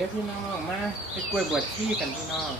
ด้พี่น้องมาไปกล้วยบวชชีกันพี่น้อง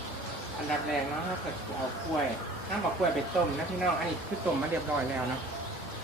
อันดับแรกเนาะถ้าเกิดเอากล้วยน้ำเอากล้วยไปต้มนะพี่น้องอันนี้คือต้มมาเรียบร้อยแล้วเนาะ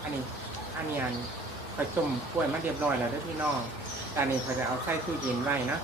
อันนี้อันนี้อันไปต้มกล้วยมาเรียบร้อยแล้วด้พี่น้องตอนนี้เขาจะเอาใส่ตู้เย็นไว้นะ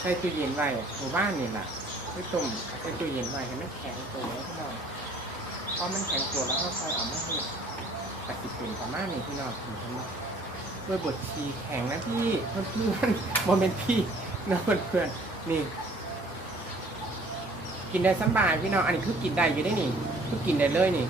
ใส่ตู้เย็นไว้หมู่บ้านนี่แหละไปต้มใส่ตู้เย็นไว้ให้มันแข็งตัวแล้วพี่น้องพอมันแข็งตัวแล้วก็ค่อยเอามาให้ปฏิเป็นประมาณนี้พี่น้องเห็นไหม ด้วยบทชีแข็งนะพี่เพื่อนเพื่อนๆโมเมนต์พี่นะเพื่อนเพื่อนๆนี่ กินได้สบายพี่น้องอันนี้คือกินได้อยู่ได้นี่คือกินได้เลยนี่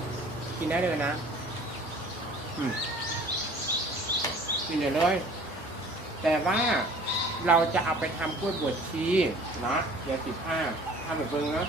กินได้เลยนะอืมกินได้เลย แต่ว่าเราจะเอาไปทำกล้วยบวชชีนะเดี๋ยวสิบห้าถ้าไปเบิ้งนะ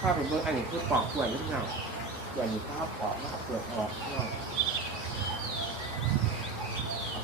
ถ้าไปเบิ้งอันนี้คือปอกกล้วยนิดหน่อยกล้วยนี้ถ้าปอกแล้วเอาเปลือกออกเนาะ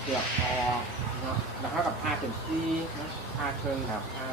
เอาเปลือกออกเนาะแล้วก็กับผ้าเป็นซี่นะผ้าเชิงแบบผ้า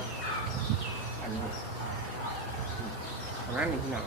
อันนี้ประมาณนี้พี่น้อง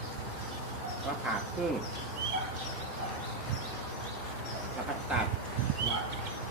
ก็ผ่าครึ่งแล้วก็ตัด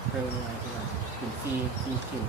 เติมอะไรพี่น้องกลิ่นซีซีกลิ่น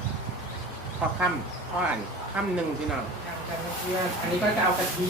พอค่ำพออันค่ำหนึ่งพี่น้องย่างกันเพื่อนอันนี้ก็จะเอากะทิ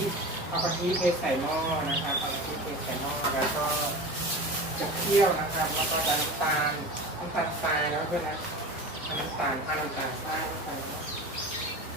เอากะทิไปใส่หม้อนะครับเอากะทิไปใส่หม้อแล้วก็ จะเคี่ยวนะครับ แล้วก็น้ำตาลน้ำตาลทรายแล้วเพื่อนนะเอาน้ำตาลเอาน้ำตาลทรายใส่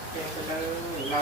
เคี่ยวไปเลยเรา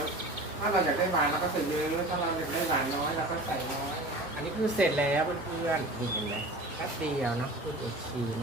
ถ้าเราอยากได้หวานเราก็ใส่เยอะถ้าเราอยากได้หวานน้อยเราก็ใส่น้อยอันนี้คือเสร็จแล้วเพื่อนๆนี่เห็นไหมแป๊บเดียวเนาะกล้วยบวชชีน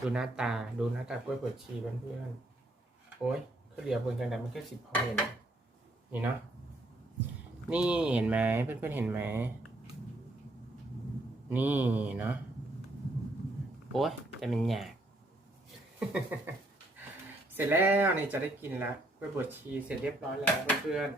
ดูหน้าตาดูหน้าตากล้วยบวชชีเพื่อนๆโอ้ยคือเดียวเพื่อนกันแต่มันแค่สิบพอเองนะนี่เนาะนี่เห็นไหมเพื่อนๆเห็นไหม นี่เนาะโอ้ยจะเป็นหยาบเสร็จแล้วนี่จะได้กินแล้วกล้วยบวชชีเสร็จเรียบร้อยแล้วเพื่อน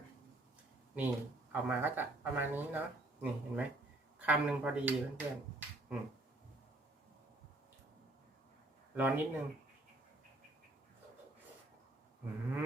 ๆนี่ออกมาก็จะประมาณนี้เนาะนี่เห็นไหมคำหนึ่งพอดีเพื่อนๆร้อนนิดนึง อืม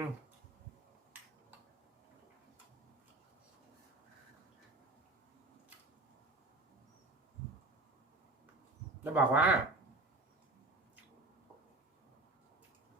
จะบอกว่า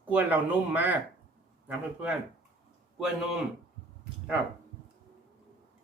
กล้วยเรานุ่มมากนะเพื่อนๆกล้วยนุ่มครับ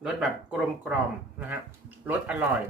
รสแบบกลมกล่อมนะฮะรสอร่อย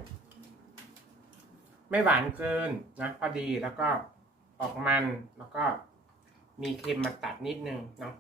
ไม่หวานเกินนะพอดีแล้วก็ออกมันแล้วก็มีเค็มมาตัดนิดนึงเนาะ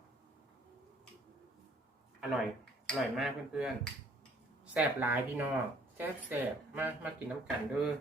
อร่อย อร่อยมากเพื่อนๆแซ่บหลายพี่น้องแซ่บแซ่บมากมากินน้ำกันด้อ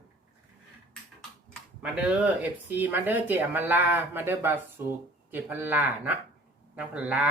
มาเด้อเอฟซีมาเด้อเจอมาลา มาเด้อบาสุกเจพัลลานะน้องพัลลา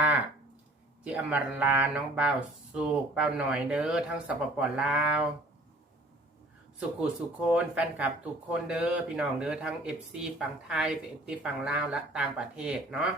เจอมาลา น้องบ่าวสุกเป้าหน่อยเด้อทั้งสปปลาว สุขุสุคนแฟนคลับทุกคนเด้อพี่น้องเด้อทั้งเอฟซีฝั่งไทยเอฟซีฝั่งลาวและต่างประเทศเนาะ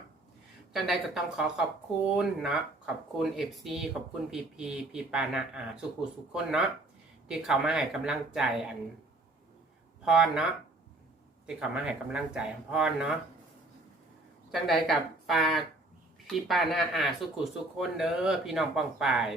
จังใดก็ต้องขอขอบคุณเนาะขอบคุณเอฟซีขอบคุณพีพีพีปานาอาสุขุสุคนเนาะที่เขามาให้กำลังใจอันพรเนาะ ที่เขามาให้กำลังใจอันพรเนาะจังใดกับฝากพี่ป้าหน้าอาสุขุสุขคนเด้อพี่น้องปองฝ่าย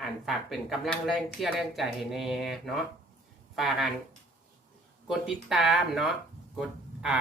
อ่านฝากเป็นกำลังแรงเชียร์แรงใจให้แน่เนาะฝากอันกดติดตามเนาะกดอ่า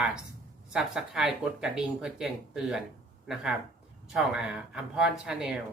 ซับสไครต์กดกระดิ่งเพื่อแจ้งเตือนนะครับ ช่องอ่าอัมพรชาแนล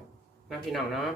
นะพี่น้องเนาะ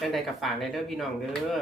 จังใดกับฝากเลยเด้อพี่น้องเด้อ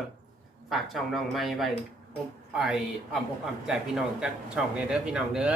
ฝากช่องน้องไม่ไว้ อบไออ่อมอกอ่อมใจพี่น้องจากช่องเนเด้อพี่น้องเด้อ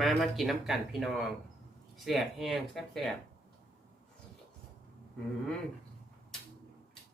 มามากินน้ำกันพี่น้องแสบแห้งแซ่บแสบอืม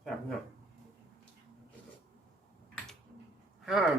แซ่บเนาะห้าม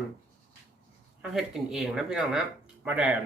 ห้ามเฮ็ดกินเองนะพี่น้องนะมาแดน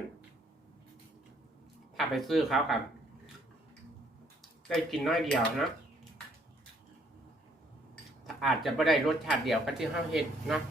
ถ้าไปซื้อเขาครับ ได้กินน้อยเดียวนะ อาจจะไม่ได้รสชาติเดียวกับที่ห้าเฮ็ดเนาะ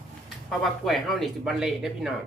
เพราะว่ากล้วยห้านี่สิบันเละได้พี่น้อง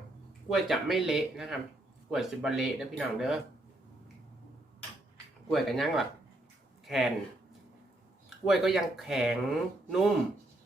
กล้วยจะไม่เละนะครับกล้วยสิบะเละเด้พี่น้องเด้อกล้วยกันยังแบบแข็งกล้วยก็ยังแข็งนุ่ม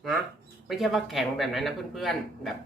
นะไม่ใช่ว่าแข็งแบบนั้นนะเพื่อนๆแบบ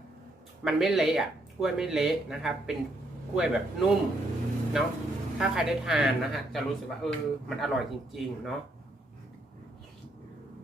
มันไม่เละอะกล้วยไม่เละนะครับ เป็นกล้วยแบบนุ่มเนาะถ้าใครได้ทานนะฮะจะรู้สึกว่าเออ มันอร่อยจริง ๆ เนาะ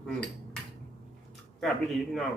อืม แบบดีพี่น้อง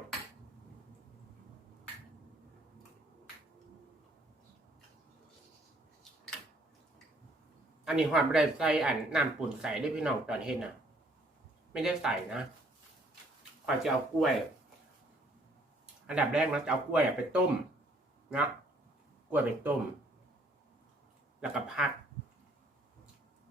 อันนี้หอมไม่ได้ใส่อันน้ำปุ่นใส่ได้พี่น้องตอนเห็นนะไม่ได้ใส่นะคอจะเอากล้วย อันดับแรกเราจะเอากล้วยไปต้มนะกล้วยไปต้ม แล้วก็พัก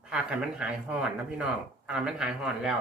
พักให้มันหายห่อนนะพี่น้องพักให้มันหายห่อนแล้ว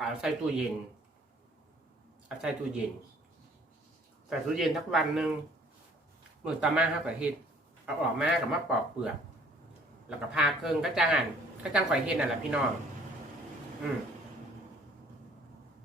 เอาใส่ตู้เย็นเอาใส่ตู้เย็นใส่ตู้เย็นทักวันหนึ่งมือตามาครับประเทศเอาออกมากับมาปอกเปลือก แล้วก็พาเครื่องก็จ้างก็จ้างไฟเห็นนั่นแหละพี่น้อง อืม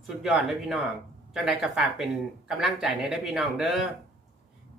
สุดยอดเลยพี่น้องจังใดก็ฝากเป็นกำลังใจในได้พี่น้องเด้อ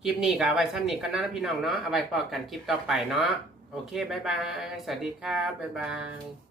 คลิปนี้ก็เอาไว้ซ้ำนี้ก็น่าพี่น้องเนาะ เอาไว้พอกันคลิปต่อไปเนาะ โอเคบายบาย สวัสดีครับบายบาย